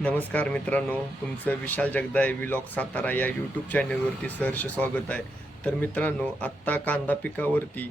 नमस्कार मित्रांनो तुमचं विशाल जगदाय विलॉग सातारा या यूट्यूब चॅनलवरती सहर्ष स्वागत आहे. तर मित्रांनो आत्ता कांदा पिकावरती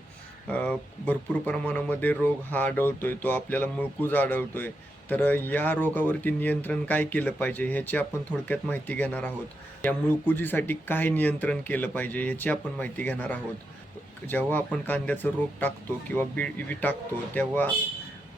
भरपूर प्रमाणामध्ये रोग हा आढळतोय तो आपल्याला मुळकूज आढळतोय. तर या रोगावरती नियंत्रण काय केलं पाहिजे ह्याची आपण थोडक्यात माहिती घेणार आहोत. या मुळकुजीसाठी काय नियंत्रण केलं पाहिजे ह्याची आपण माहिती घेणार आहोत. जेव्हा आपण कांद्याचं रोग टाकतो किंवा बी बी टाकतो तेव्हा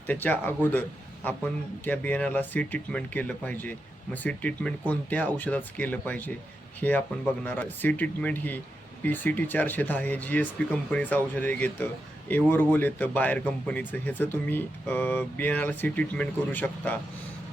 त्याच्या अगोदर आपण त्या बियाण्याला सी ट्रीटमेंट केलं पाहिजे. मग सी ट्रीटमेंट कोणत्या औषधाचं केलं पाहिजे हे आपण बघणार आहोत. सी ट्रीटमेंट ही पी सी टी चारशे दहा हे जी एस पी कंपनीचं औषध एक येतं एवरगोल येतं बाहेर कंपनीचं ह्याचं तुम्ही बियाण्याला सी ट्रीटमेंट करू शकता.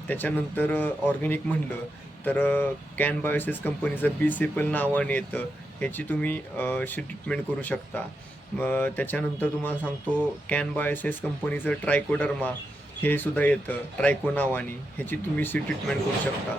त्याच्यानंतर ऑर्गॅनिक म्हणलं तर कॅन बायोसिस कंपनीचं बी सेपल नावाने येतं. ह्याची तुम्ही सी ट्रीटमेंट करू शकता. मग त्याच्यानंतर तुम्हाला सांगतो कॅन बायोसिस कंपनीचं ट्रायकोडर्मा हे सुद्धा येतं ट्रायको नावाने ह्याची तुम्ही सी ट्रीटमेंट करू शकता.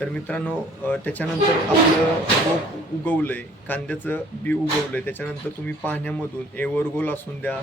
तर मित्रांनो त्याच्यानंतर आपलं रोप उगवलंय कांद्याचं बी उगवलंय. त्याच्यानंतर तुम्ही पाण्यामधून एवरगोल असून द्या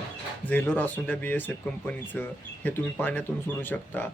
झेलोर असून द्या बी एस एफ कंपनीचं हे तुम्ही पाण्यातून सोडू शकता.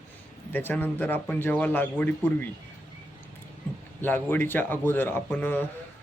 त्याच्यानंतर आपण जेव्हा लागवडीपूर्वी लागवडीच्या अगोदर आपण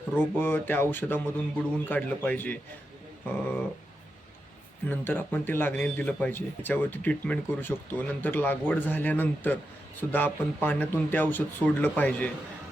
रोप त्या औषधामधून बुडवून काढलं पाहिजे नंतर आपण ते लागणीला दिलं पाहिजे. त्याच्यावरती ट्रीटमेंट करू शकतो. नंतर लागवड झाल्यानंतर सुद्धा आपण पाण्यातून ते औषध सोडलं पाहिजे.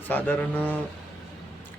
साधारण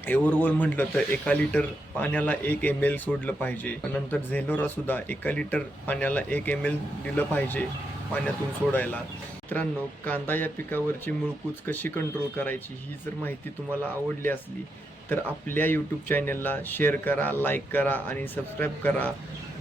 एवरवोल म्हटलं तर एका लिटर पाण्याला एक एम एल सोडलं पाहिजे. नंतर झेलोरा सुद्धा एका लिटर पाण्याला एक एम एल दिलं पाहिजे. पाण्यातून सोडायला. मित्रांनो कांदा या पिकावरची मुळकूच कशी कंट्रोल करायची ही जर माहिती तुम्हाला आवडली असली तर आपल्या यूट्यूब चॅनलला शेअर करा लाईक करा आणि सबस्क्राईब करा.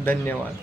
धन्यवाद.